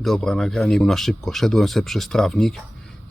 Dobra, nagranie na szybko. Szedłem sobie przez trawnik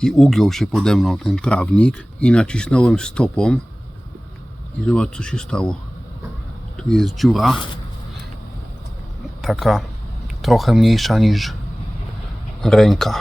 i ugiął się pode mną ten trawnik i nacisnąłem stopą i zobacz co się stało. Tu jest dziura. Taka trochę mniejsza niż ręka.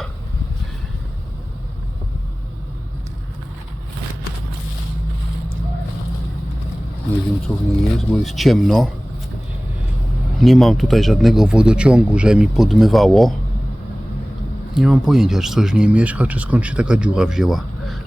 Nie wiem co w niej jest, bo jest ciemno. Nie mam tutaj żadnego wodociągu, że mi podmywało. Nie mam pojęcia, czy coś w niej mieszka, czy skąd się taka dziura wzięła.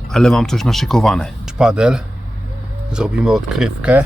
Ale mam coś naszykowane. Szpadel. Zrobimy odkrywkę.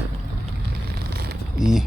I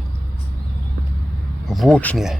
włócznie.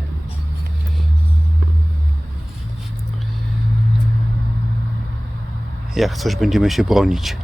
Jak coś będziemy się bronić.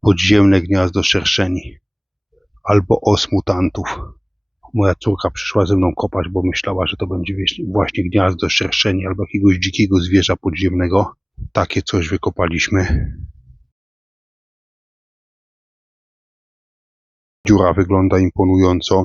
Podziemne gniazdo szerszeni. Albo os mutantów. Moja córka przyszła ze mną kopać, bo myślała, że to będzie właśnie gniazdo szerszeni albo jakiegoś dzikiego zwierza podziemnego. Takie coś wykopaliśmy. Dziura wygląda imponująco,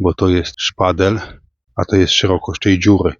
bo to jest szpadel, a to jest szerokość tej dziury.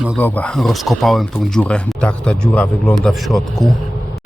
No dobra, rozkopałem tą dziurę. Tak ta dziura wygląda w środku.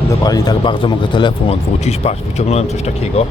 Dobra, nie tak bardzo mogę telefon odwrócić. Patrz, wyciągnąłem coś takiego.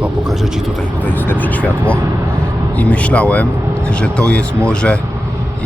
O, pokażę Ci tutaj, tutaj jest lepsze światło. I myślałem, że to jest może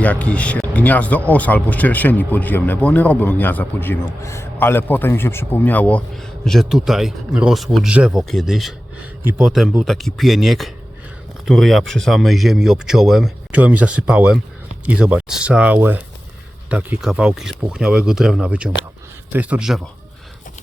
jakieś gniazdo os albo szczerszeni podziemne, bo one robią gniazda pod ziemią. Ale potem mi się przypomniało, że tutaj rosło drzewo kiedyś i potem był taki pieniek, który ja przy samej ziemi obciąłem, obciąłem i zasypałem i zobacz, całe takie kawałki spuchniałego drewna wyciągnął. To jest to drzewo.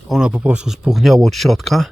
Ono po prostu spuchniało od środka.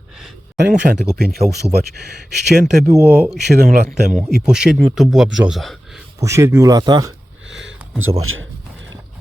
Ja nie musiałem tego pieńka usuwać. Ścięte było 7 lat temu i po 7 to była brzoza. Po 7 latach, zobacz,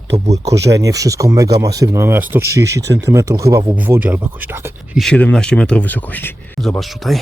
to były korzenie, wszystko mega masywne. Ona miała 130 cm chyba w obwodzie albo jakoś tak. I 17 metrów wysokości. Zobacz tutaj.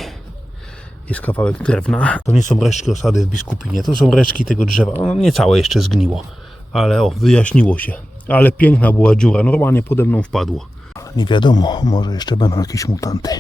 Jest kawałek drewna. To nie są resztki osady w Biskupinie, to są resztki tego drzewa. Ono nie całe jeszcze zgniło, ale o, wyjaśniło się. Ale piękna była dziura, normalnie pode mną wpadło. Nie wiadomo, może jeszcze będą jakieś mutanty.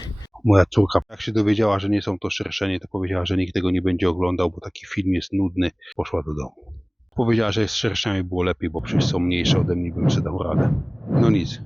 Moja córka, jak się dowiedziała, że nie są to szerszenie, to powiedziała, że nikt tego nie będzie oglądał, bo taki film jest nudny. Poszła do domu. Powiedziała, że z szerszeniami było lepiej, bo przecież są mniejsze ode mnie, bym sobie dał radę. No nic.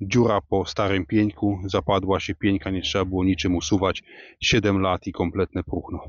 Dziura po starym pieńku, zapadła się pieńka, nie trzeba było niczym usuwać. 7 lat i kompletne próchno.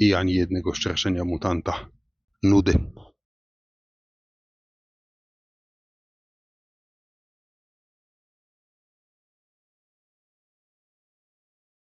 I ani jednego szczerszenia mutanta. Nudy.